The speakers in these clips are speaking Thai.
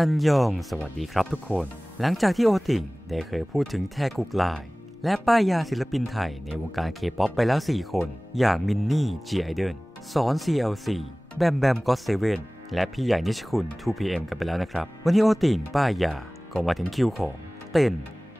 안녕 สวัสดีครับทุกคน หลังจากที่โอติงได้เคยพูดถึงแทกุกไลน์และป้ายยาศิลปินไทยในวงการเคป๊อปไปแล้ว 4 คน อย่างมินนี่จีไอเดนสอน CLC แบมแบม GOT7และพี่ใหญ่นิชคุณ 2PM กันไปแล้วนะครับ วันนี้โอติงป้ายยาก็มาถึงคิวของ เตนล์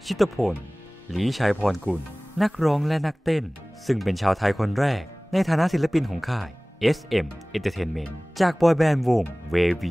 ชิตพล ลี้ชัยพรกุล นักร้องและนักเต้น ซึ่งเป็นชาวไทยคนแรก ในฐานะศิลปินของค่าย SM Entertainment จาก boy band วง WAV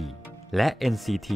และ NCT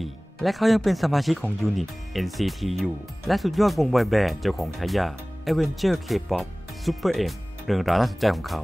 และเขายังเป็นสมาชิกของยูนิต NCTU และสุดยอดวงบอยแบนด์เจ้าของฉายา Avenger K-pop SuperM เรื่องราวน่าสนใจของเขา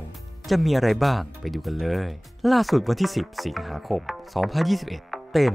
จะมีอะไรบ้างไปดูกันเลย ล่าสุดวันที่ 10 สิงหาคม 2021 เตนล์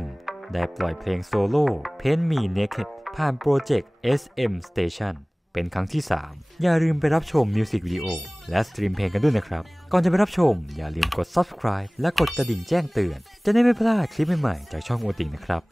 ได้ปล่อยเพลง solo Paint Me Naked ผ่าน project SM Station เป็นครั้งที่ 3 อย่าลืมไปรับชมมิวสิกวิดีโอและสตรีมเพลงกันด้วยนะครับ ก่อนจะไปรับชม อย่าลืมกด subscribe และกดกระดิ่งแจ้งเตือน จะได้ไม่พลาดคลิปใหม่ๆ จากช่องโอติงนะครับ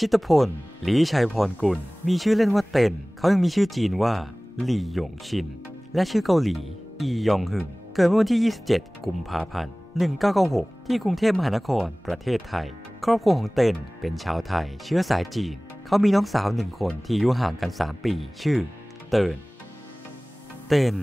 ชิตพล หลีชัยพรกุล มีชื่อเล่นว่าเต็น เขายังมีชื่อจีนว่า หลี่หยงชิน และชื่อเกาหลี อียองหึง เกิดเมื่อวันที่ 27 กุมภาพันธ์ 1996 ที่กรุงเทพมหานคร ประเทศไทย ครอบครัวของเต็นเป็นชาวไทย เชื้อสายจีน เขามีน้องสาวหนึ่งคนที่อายุห่างกัน 3 ปี ชื่อ เติน เต้น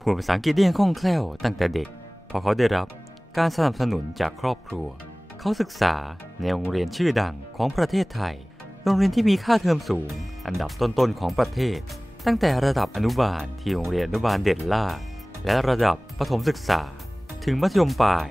พูดภาษาอังกฤษได้อย่างคล่องแคล่วตั้งแต่เด็กเพราะเขาได้รับการสนับสนุนจากครอบครัว เขาศึกษาในโรงเรียนชื่อดังของประเทศไทย โรงเรียนที่มีค่าเทอมสูง อันดับต้นๆของประเทศ ตั้งแต่ระดับอนุบาลที่โรงเรียนอนุบาลเด่นล่า และระดับประถมศึกษา ถึงมัธยมปลาย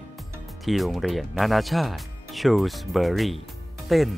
ที่โรงเรียนนานาชาติชูสเบอรีเต้น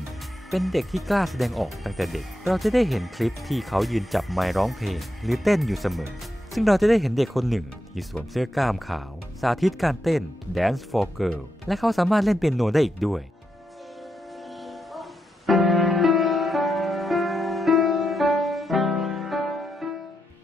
เป็นเด็กที่กล้าแสดงออกตั้งแต่เด็ก เราจะได้เห็นคลิปที่เขายืนจับไมค์ร้องเพลง หรือเต้นอยู่เสมอ ซึ่งเราจะได้เห็นเด็กคนหนึ่งที่สวมเสื้อกล้ามขาว สาธิตการเต้น Dance for Girl และเขาสามารถเล่นเปียโนได้อีกด้วย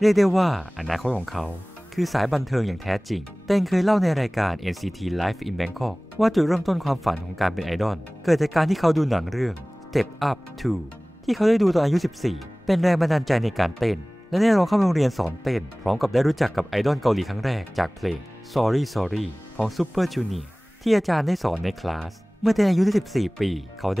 เรียกได้ว่าอนาคตของเขา คือสายบันเทิงอย่างแท้จริง เตนล์เคยเล่าในรายการ NCT Life in Bangkok ว่าจุดเริ่มต้นความฝันของการเป็นไอดอลเกิดจากการที่เขาดูหนังเรื่อง Step Up 2 ที่เขาได้ดูตอนอายุ 14 เป็นแรงบันดาลใจในการเต้น และได้ลองเข้าโรงเรียนสอนเต้น พร้อมกับได้รู้จักกับไอดอลเกาหลีครั้งแรกจากเพลง Sorry Sorry ของ Super Junior ที่อาจารย์ได้สอนในคลาส เมื่อเตนล์อายุที่14 ปี เขาไ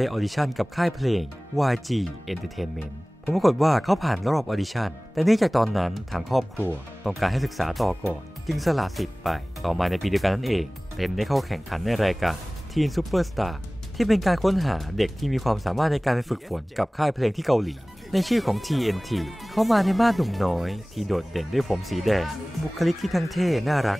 ด้ audition กับค่ายเพลง YG Entertainment ผมปรากฏว่าเขาผ่านรอบ audition แต่เนื่องจากตอนนั้นทางครอบครัว ต้องการให้ศึกษาต่อก่อน จึงสละสิทธิ์ไป ต่อมาในปีเดียวกันนั่นเอง เตนล์ได้เข้าแข่งขันในรายการ Teen Superstar ที่เป็นการค้นหาเด็กที่มีความสามารถในการไปฝึกฝนกับค่ายเพลงที่เกาหลี ในชื่อของ TNT เขามาในมาดหนุ่มน้อย ที่โดดเด่นด้วยผมสีแดง บุคลิกที่ทั้งเท่ น่ารัก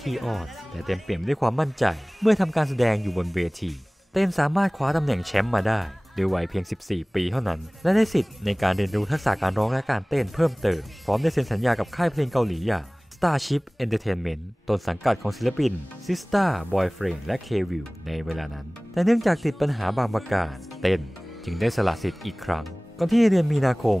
ขี้อ้อนและเต็มเปี่ยมด้วยความมั่นใจ เมื่อทำการแสดงอยู่บนเวที เตนล์สามารถคว้าตำแหน่งแชมป์มาได้ด้วยวัยเพียง 14 ปีเท่านั้น และได้สิทธิ์ในการเรียนรู้ทักษะการร้องและการเต้นเพิ่มเติม พร้อมได้เซ็นสัญญากับค่ายเพลงเกาหลีอย่าง Starship Entertainment ต้นสังกัดของศิลปิน SISTAR Boyfriend และ K.Will ในเวลานั้น แต่เนื่องจากติดปัญหาบางประการ เตนล์จึงได้สละสิทธิ์อีกครั้ง ก่อนที่เดือนมีนาคม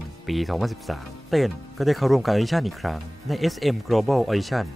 ปี 2013 เตนล์ก็ได้เข้าร่วมการ audition อีกครั้งใน SM Global Audition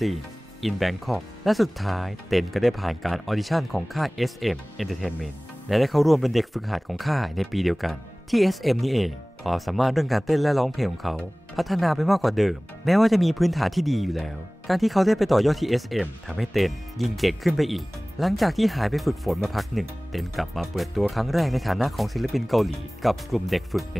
2013 in Bangkok และสุดท้ายเตนล์ก็ได้ผ่านการ audition ของค่าย SM Entertainment และได้เข้าร่วมเป็นเด็กฝึกหัดของค่ายในปีเดียวกัน ที่ SM นี่เอง ความสามารถเรื่องการเต้นและร้องเพลงของเขา พัฒนาไปมากกว่าเดิม แม้ว่าจะมีพื้นฐานที่ดีอยู่แล้ว การที่เขาได้ไปต่อยอดที่ SM ทำให้เตนล์ยิ่งเก่งขึ้นไปอีก หลังจากที่หายไปฝึกฝนมาพักหนึ่ง เตนล์กลับมาเปิดตัวครั้งแรกในฐานะของศิลปินเกาหลี กับกลุ่มเด็กฝึกใน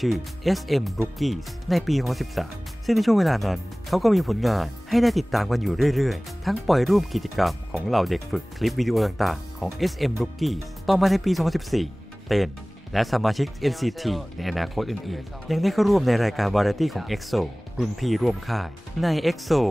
ชื่อ SM Rookies ในปี2013 ซึ่งในช่วงเวลานั้น เขาก็มีผลงานให้ได้ติดตามกันอยู่เรื่อยๆ ทั้งปล่อยรูปกิจกรรมของเหล่าเด็กฝึกคลิปวิดีโอต่างๆ ของ SM Rookies ต่อมาในปี 2014 เต้น และสมาชิก NCT ในอนาคตอื่นๆ ยังได้เข้าร่วมในรายการวาไรตี้ของ EXO รุ่นพี่ร่วมค่าย ใน EXO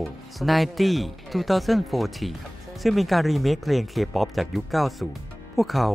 90 2014 ซึ่งเป็นการรีเมคเพลง K-POP จากยุค 90 พวกเขา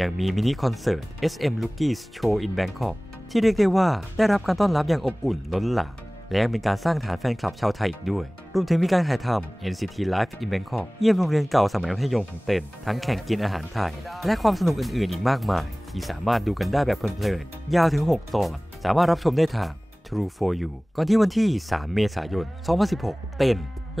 ยังมีมินิคอนเสิร์ต SM Lookies Show in Bangkok ที่เรียกได้ว่าได้รับการต้อนรับอย่างอบอุ่นล้นหลาม และยังเป็นการสร้างฐานแฟนคลับชาวไทยอีกด้วย รวมถึงมีการถ่ายทำ NCT Live in Bangkok เยี่ยมโรงเรียนเก่าสมัยมัธยมของเต้น ทั้งแข่งกินอาหารไทย และความสนุกอื่นๆ อีกมากมาย ที่สามารถดูกันได้แบบเพลินๆ ยาวถึง 6 ตอน สามารถรับชมได้ทาง True for You ก่อนที่วันที่ 3 เมษายน 2016 เต้น แ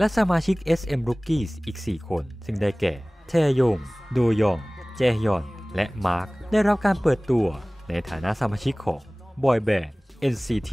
ละสมาชิก SM Rookies อีก 4 คน ซึ่งได้แก่ แทยง โดยอง แจฮยอน และมาร์ค ได้รับการเปิดตัวในฐานะสมาชิกของ Boy Band NCT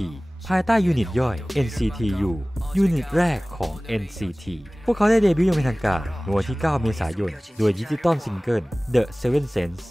ภายใต้ยูนิตย่อย NCTU ยูนิตแรกของ NCT พวกเขาได้เดบิวต์อย่างเป็นทางการในวันที่ 9 เมษายน โดยดิจิตอลซิงเกิล The Seven Sense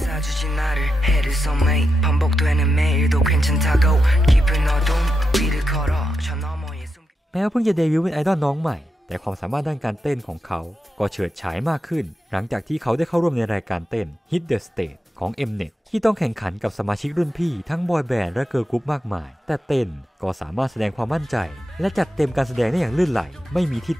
사주지 나를 해를 서 매일 반복되는 매일도 괜찮다고 깊은 어둠 위를 걸어 저 너머에 숨긴 แม้ว่าเพิ่งจะเดบิวต์เป็นไอดอลน้องใหม่ แต่ความสามารถด้านการเต้นของเขาก็เฉิดฉายมากขึ้น หลังจากที่เขาได้เข้าร่วมในรายการเต้น Hit the Stage ของ Mnet ที่ต้องแข่งขันกับสมาชิกรุ่นพี่ทั้ง boy band และ girl group มากมาย แต่เตนล์ก็สามารถแสดงความมั่นใจ และจัดเต็มการแสดงได้อย่างลื่นไหล ไม่มีที่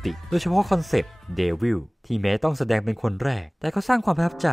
ติ โดยเฉพาะ concept devil ที่แม้ต้องแสดงเป็นคนแรก แต่ก็สร้างความประทับใจ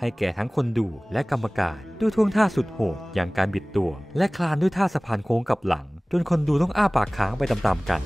ให้แก่ทั้งคนดูและกรรมการด้วยท่วงท่าสุดโหดอย่างการบิดตัว และคลานด้วยท่าสะพานโค้งกลับหลัง จนคนดูต้องอ้าปากค้างไปตามๆกัน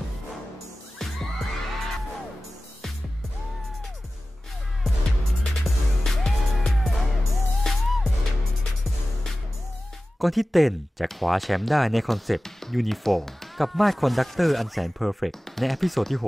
ก่อนที่เตนล์จะคว้าแชมป์ได้ใน concept uniform กับมาด conductor อันแสน perfect ใน episode ที่ 6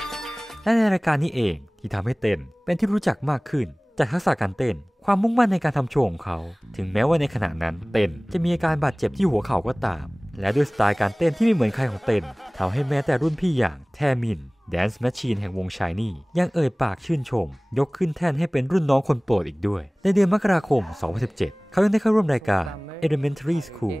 และในรายการนี้เองที่ทำให้เตนล์เป็นที่รู้จักมากขึ้น จากทักษะการเต้น ความมุ่งมั่นในการทำโชว์ของเขา ถึงแม้ว่าในขณะนั้นเตนล์จะมีอาการบาดเจ็บที่หัวเข่าก็ตาม และด้วยสไตล์การเต้นที่ไม่เหมือนใครของเตนล์ทำให้แม้แต่รุ่นพี่อย่างแทมิน dance machine แห่งวง SHINee ยังเอ่ยปากชื่นชม ยกขึ้นแท่นให้เป็นรุ่นน้องคนโปรดอีกด้วย ในเดือนมกราคม 2017 เขายังได้เข้าร่วมรายการ Elementary School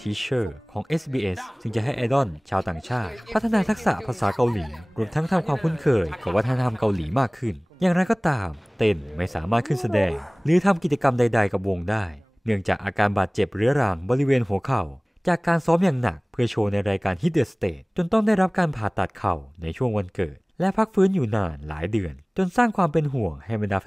Teacher ของ SBS ซึ่งจะให้ไอดอลชาวต่างชาติ พัฒนาทักษะภาษาเกาหลี รวมทั้งทำความคุ้นเคยกับวัฒนธรรมเกาหลีมากขึ้น อย่างไรก็ตาม เตนล์ไม่สามารถขึ้นแสดง หรือทำกิจกรรมใด ๆ กับวงได้ เนื่องจากอาการบาดเจ็บเรื้อรังบริเวณหัวเข่า จากการซ้อมอย่างหนักเพื่อโชว์ในรายการ Hit the Stage จนต้องได้รับการผ่าตัดเข่าในช่วงวันเกิด และพักฟื้นอยู่นานหลายเดือน จนสร้างความเป็นห่วงให้บรรดาแ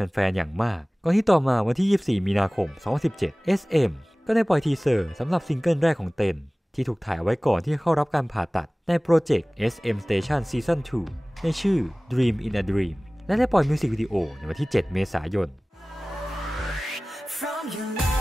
ฟนๆ อย่างมาก ก่อนที่ต่อมาวันที่ 24 มีนาคม 2017 SM ก็ได้ปล่อย teaser สำหรับซิงเกิลแรกของเตนล์ที่ถูกถ่ายไว้ก่อนที่จะเข้ารับการผ่าตัดในโปรเจกต์ SM Station Season 2 ในชื่อ Dream in a Dream และได้ปล่อยมิวสิกวิดีโอในวันที่ 7 เมษายน From your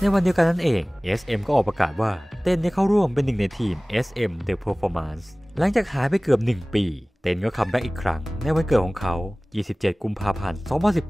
ในวันเดียวกันนั่นเอง SM ก็ออกประกาศว่าเตนล์ได้เข้าร่วมเป็นหนึ่งในทีม SM The Performance หลังจากหายไปเกือบ 1 ปี เตนล์ก็ comeback อีกครั้ง ในวันเกิดของเขา 27 กุมภาพันธ์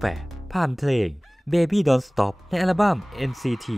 2018 ผ่านเพลง Baby Don't Stop ในอัลบั้ม NCT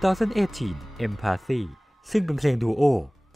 2018 Empathy ซึ่งเป็นเพลงดูโอ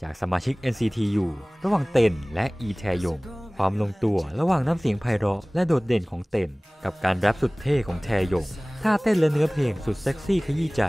จากสมาชิก NCTU ระหว่างเต้นและอีแทยง ความลงตัวระหว่างน้ำเสียงไพเราะและโดดเด่นของเต้นกับการแรปสุดเท่ของแทยง ท่าเต้นและเนื้อเพลงสุดเซ็กซี่ขยี้ใจ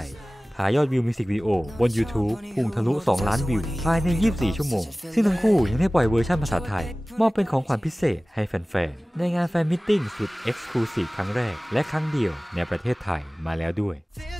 พายอดวิวมิวสิกวิดีโอบน YouTube พุ่งทะลุ 2 ล้านวิว ภายใน 24 ชั่วโมง ซึ่งทั้งคู่ยังได้ปล่อยเวอร์ชันภาษาไทย มอบเป็นของขวัญพิเศษให้แฟนๆ ในงาน fan meeting สุด exclusive ครั้งแรก และครั้งเดียวในประเทศไทยมาแล้วด้วยอ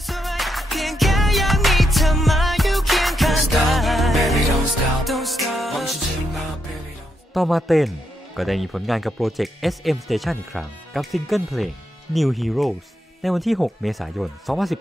อกาย Baby don't stop don't stop want you to my baby don't ต่อมาเตนล์ก็ได้มีผลงานกับโปรเจกต์ SM Station อีกครั้ง กับซิงเกิลเพลง New Heroes ในวันที่ 6 เมษายน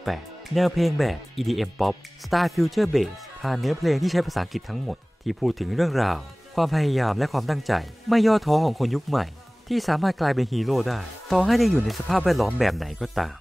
2018 แนวเพลงแบบ EDM Pop สไตล์ Future Bass ผ่านเนื้อเพลงที่ใช้ภาษาอังกฤษทั้งหมด ที่พูดถึงเรื่องราว ความพยายามและความตั้งใจ ไม่ย่อท้อของคนยุคใหม่ ที่สามารถกลายเป็นฮีโร่ได้ ต่อให้ได้อยู่ในสภาพแวดล้อมแบบไหนก็ตาม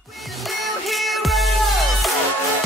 New heroes We're the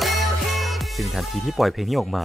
new heroes ซึ่งทันทีที่ปล่อยเพลงนี้ออกมา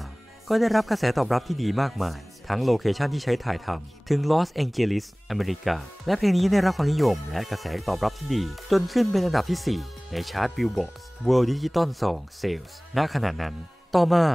ก็ได้รับกระแสตอบรับที่ดีมากมาย ทั้ง location ที่ใช้ถ่ายทำถึงลอสแองเจลิสอเมริกา และเพลงนี้ได้รับความนิยมและกระแสตอบรับที่ดี จนขึ้นเป็นอันดับที่ 4 ในชาร์ต Billboard World Digital Song Sales ณขณะนั้น ต่อมา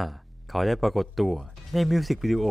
เขาได้ปรากฏตัวในมิวสิกวิดีโอ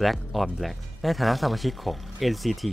Black on Black ในฐานะสมาชิกของ NCT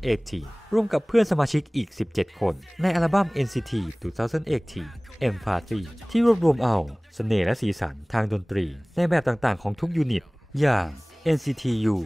2018 ร่วมกับเพื่อนสมาชิกอีก 17 คน ในอัลบั้ม NCT 2018 Empathy ที่รวบรวมเอาเสน่ห์และสีสันทางดนตรี ในแบบต่างๆของทุก unit อย่าง NCTU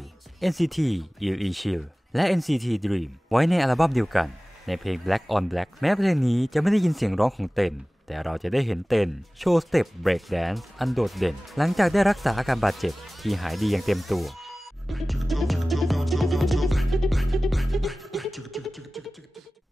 NCT e l e c h i l และ NCT Dream ไว้ในอัลบั้มเดียวกัน ในเพลง Black on Black แม้เพลงนี้จะไม่ได้ยินเสียงร้องของเตนล์แต่เราจะได้เห็นเตนล์โชว์สเต็ปเบรกแดนซ์อันโดดเด่น หลังจากได้รักษาอาการบาดเจ็บที่หายดีอย่างเต็มตัว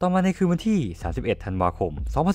ต่อมาในคืนวันที่ 31 ธันวาคม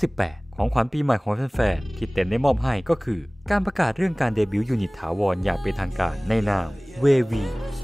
2018 ของขวัญปีใหม่ของแฟนๆที่เตนล์ได้มอบให้ก็คือ การประกาศเรื่องการ debut unit ถาวรอย่างเป็นทางการในนาม WV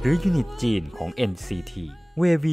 หรือยูนิตจีนของ NCT WV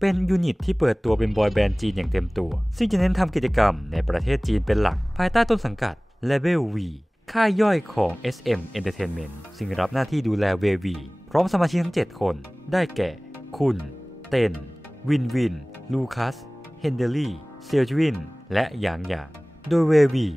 เป็นยูนิตที่เปิดตัวเป็นบอยแบนด์จีนอย่างเต็มตัว ซึ่งจะเน้นทำกิจกรรมในประเทศจีนเป็นหลัก ภายใต้ต้นสังกัด Label V ค่ายย่อยของ SM Entertainment ซึ่งรับหน้าที่ดูแลเววีพร้อมสมาชิกทั้ง 7 คน ได้แก่ คุน เตนล์ วินวิน ลูคัส เฮนเดอรี่ เซียวจวิ้น และหยางหยาง โดยเววี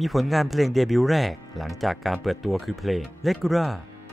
มีผลงานเพลงเดบิวต์แรกหลังจากการเปิดตัวคือเพลง l e g u r a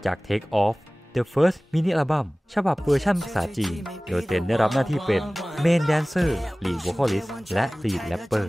จาก Take Off The First Mini Album ฉบับเวอร์ชันภาษาจีน โดยเตนล์ได้รับหน้าที่เป็น Main Dancer Lead Vocalist และ Lead Rapper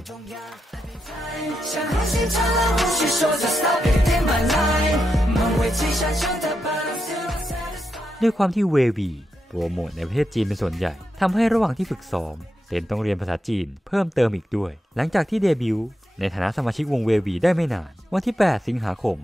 ด้วยความที่เววีโปรโมทในประเทศจีนเป็นส่วนใหญ่ทำให้ระหว่างที่ฝึกซ้อม เตนล์ต้องเรียนภาษาจีนเพิ่มเติมอีกด้วย หลังจากที่เดบิว ในฐานะสมาชิกวง WayV ได้ไม่นาน วันที่ 8 สิงหาคม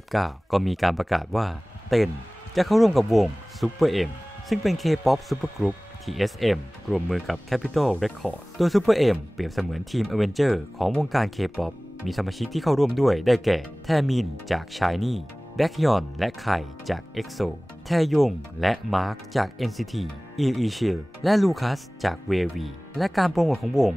2019 ก็มีการประกาศว่าเตนล์จะเข้าร่วมกับวง SuperM ซึ่งเป็น K-POP Super Group ที่ SM ร่วมมือกับ Capitol Records โดย SuperM เปรียบเสมือนทีม Avenger ของวงการ K-POP มีสมาชิกที่เข้าร่วมด้วยได้แก่ แทมินจาก SHINee แบคฮยอนและไคจาก EXO แทยง และมาร์คจาก NCT อีอีชิลและลูคัสจากเววีและการโปรโมทของวง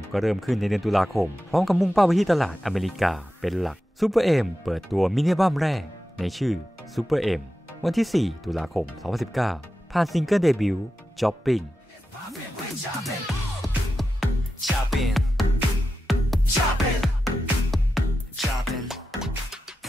ก็เริ่มขึ้นในเดือนตุลาคม พร้อมกับมุ่งเป้าไปที่ตลาดอเมริกาเป็นหลัก SuperM เปิดตัวมินิอัลบั้มแรก ในชื่อ SuperM วันที่ 4 ตุลาคม 2019 ผ่านซิงเกิลเดบิวต์ Jopping Chopping Chopping Chopping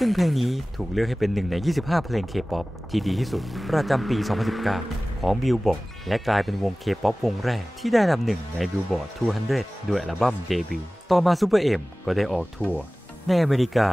ซึ่งเพลงนี้ถูกเลือกให้เป็นหนึ่งใน 25 เพลงเคป๊อปที่ดีที่สุด ประจำปี 2019 ของบิลบอร์ดและกลายเป็นวงเคป๊อปวงแรกที่ได้อันดับหนึ่งในบิลบอร์ด 200 ด้วยอัลบั้มเดบิวต์ต่อมา SuperM ก็ได้ออกทัวร์ในอเมริกา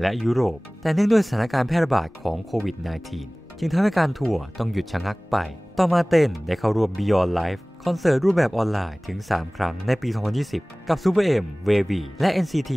และยุโรป แต่เนื่องด้วยสถานการณ์แพร่ระบาดของโควิด -19 จึงทำให้การทัวร์ต้องหยุดชะงักไป ต่อมาเตนล์ได้เข้าร่วม Beyond Live คอนเสิร์ตรูปแบบออนไลน์ถึง 3 ครั้งในปี 2020 กับ SuperM WayV และ NCT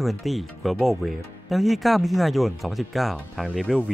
2020 Global Wave ในวันที่ 9 มิถุนายน 2019 ทาง Label V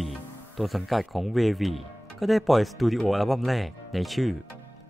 ต้นสังกัดของ WayV ก็ได้ปล่อยสตูดิโออัลบั้มแรกในชื่อ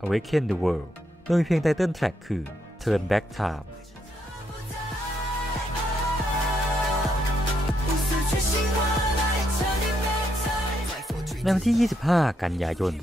Awaken the World โดยมีเพลง title track คือ Turn Back Time ในวันที่ 25 กันยายน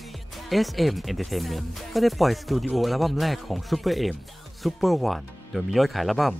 2020 SM Entertainment ก็ได้ปล่อยสตูดิโออัลบั้มแรกของ Super M Super One โดยมียอดขายอัลบั้ม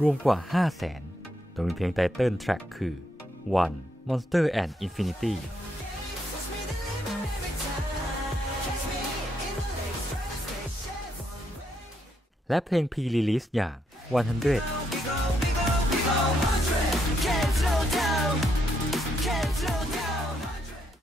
รวมกว่า 5 0 0 0 0 0 โดยมีเพลงไตเติลแทร็กคือ One Monster and Infinity และเพลง Pre-release อย่าง 100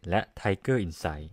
และ Tiger Inside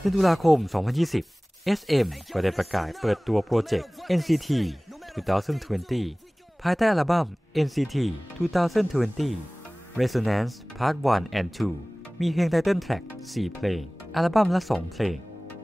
เดือนตุลาคม 2020 SM ก็ได้ประกาศเปิดตัวโปรเจกต์ NCT 2020 ภายใต้อัลบั้ม NCT 2020 Resonance Part 1 and 2 มีเพลงไตเติ้ลแทร็ก4 เพลง อัลบั้มละ 2 เพลง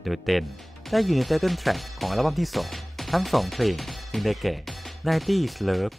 โดยเต้นได้อยู่ในไตเติ้ลแทร็กของอัลบั้มที่ 2 ทั้ง 2 เพลงซึ่งได้แก่ 90s Love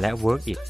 และ Work It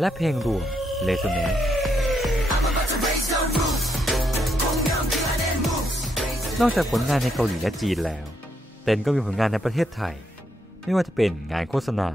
และเพลงรวม Resonance นอกจากผลงานในเกาหลีและจีนแล้ว เตนล์ก็มีผลงานในประเทศไทย ไม่ว่าจะเป็นงานโฆษณา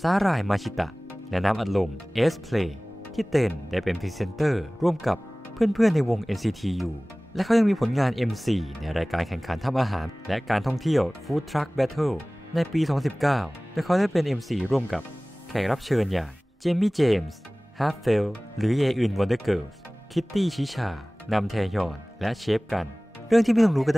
สาหร่ายมาชิตะ และน้ำอัดลม est Play ที่เตนล์ได้เป็นพรีเซนเตอร์ร่วมกับเพื่อนๆในวง NCT U และเขายังมีผลงาน MC ในรายการแข่งขันทำอาหาร และการท่องเที่ยว Food Truck Battle ในปี 2019 โดยเขาได้เป็น MC ร่วมกับแขกรับเชิญอย่างเจมี่เจมส์ฮาร์ฟเฟลหรือเยอึน Wonder Girls คิตตี้ชิชานำแทยอน และเชฟกัน เรื่องที่ไม่ต้องรู้ก็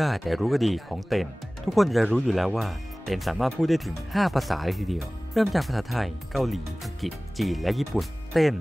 ได้แต่รู้ก็ดีของเตนล์ทุกคนจะรู้อยู่แล้วว่า เตนล์สามารถพูดได้ถึง 5 ภาษาเลยทีเดียว เริ่มจากภาษาไทย เกาหลี อังกฤษ จีน และญี่ปุ่น เตนล์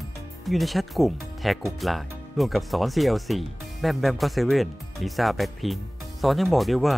อยู่ในแชทกลุ่ม แทกุกลุ่มไลน์ร่วมกับซอน CLC แบมแบม GOT7 ลิซ่าแบ็คพิงสอนยังบอกด้วยว่า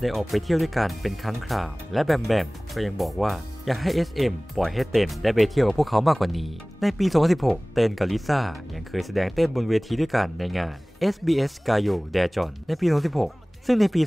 ได้ออกไปเที่ยวด้วยกันเป็นครั้งคราว และแบมแบมก็ยังบอกว่าอยากให้ SM ปล่อยให้เตนล์ได้ไปเที่ยวกับพวกเขามากกว่านี้ ในปี 2016 เตนล์กับลิซ่ายังเคยแสดงเต้นบนเวทีด้วยกันในงาน SBS Gayo d a j o n ในปี 2016 ซึ่งในปี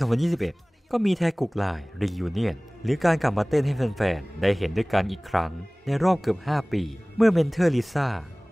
2021 ก็มีแทกุก line Reunion หรือการกลับมาเต้นให้แฟนๆ ได้เห็นด้วยกันอีกครั้ง ในรอบเกือบ 5 ปี เมื่อ mentor ลิซ่า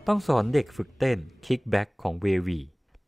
ต้องสอนเด็กฝึกเต้น Kickback ของเววี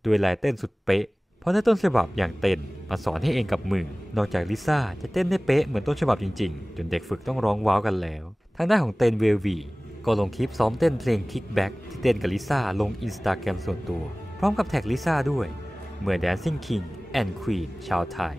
ด้วยลายเต้นสุดเป๊ะ เพราะในต้นฉบับอย่างเตนล์มาสอนให้เองกับมือนอกจากลิซ่าจะเต้นได้เป๊ะเหมือนต้นฉบับจริงๆ จนเด็กฝึกต้องร้องว้าวกันแล้ว ทางด้านของเตนล์ WayV ก็ลงคลิปซ้อมเต้นเพลง Kickback ที่เตนล์กับลิซ่าลงอินสตาแกรมส่วนตัว พร้อมกับแท็กลิซ่าด้วย เมื่อ Dancing King and Queen ชาวไทย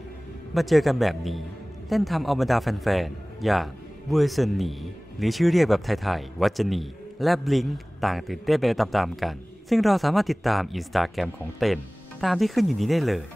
มาเจอกันแบบนี้เล่นทำเอาบรรดาแฟนๆ อย่าง WayZenNi หรือชื่อเรียกแบบไทยๆ วัจนี และบลิงต่างตื่นเต้นไปตามๆกัน ซึ่งเราสามารถติดตามอินสตาแกรมของเตนล์ตามที่ขึ้นอยู่นี้ได้เลย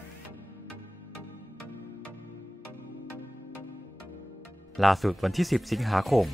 ล่าสุดวันที่ 10 สิงหาคม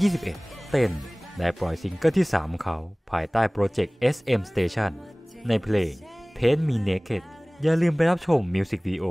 2021 เตนล์ได้ปล่อยซิงเกิลที่ 3 ของเขา ภายใต้โปรเจกต์ SM Station ในเพลง Paint Me Naked อย่าลืมไปรับชมมิวสิกวิดีโอ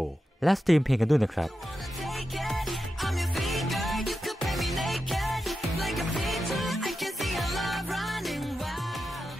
และสตรีมเพลงกันด้วยนะครับ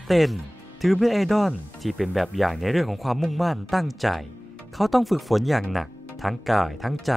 เตนล์ ถือเป็นไอดอลที่เป็นแบบอย่างในเรื่องของความมุ่งมั่นตั้งใจ เขาต้องฝึกฝนอย่างหนัก ทั้งกายทั้งใจ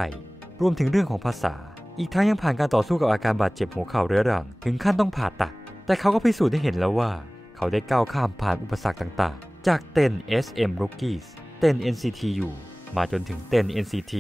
รวมถึงเรื่องของภาษา อีกทั้งยังผ่านการต่อสู้กับอาการบาดเจ็บหัวเข่าเรื้อรัง ถึงขั้นต้องผ่าตัด แต่เขาก็พิสูจน์ให้เห็นแล้วว่า เขาได้ก้าวข้ามผ่านอุปสรรคต่างๆ จากเต้น SM Rookies เต้น NCTU มาจนถึงเต้น NCT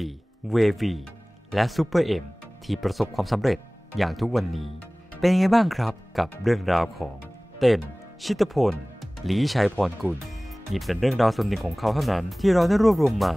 WAV และ Super M ที่ประสบความสำเร็จอย่างทุกวันนี้ เป็นยังไงบ้างครับกับเรื่องราวของเต้น ชิตพล หลีชัยพรกุลนี่เป็นเรื่องราวส่วนหนึ่งของเขาเท่านั้นที่เราได้รวบรวมมา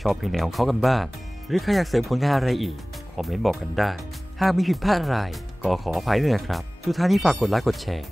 ชอบเพลงไหนของเขากันบ้าง หรือใครอยากเสริมผลงานอะไรอีก คอมเมนต์บอกกันได้ หากมีผิดพลาดอะไร ก็ขออภัยด้วยนะครับ สุดท้ายนี้ฝากกดไลค์กดแชร์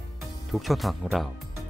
ทุกช่องทางของเรา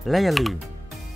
และอย่าลืม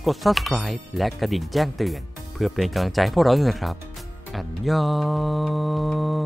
กด subscribe และกระดิ่งแจ้งเตือน เพื่อเป็นกำลังใจให้พวกเราด้วยนะครับ อันยอ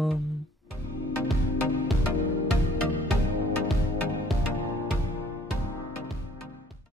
ง